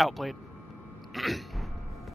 Outplayed.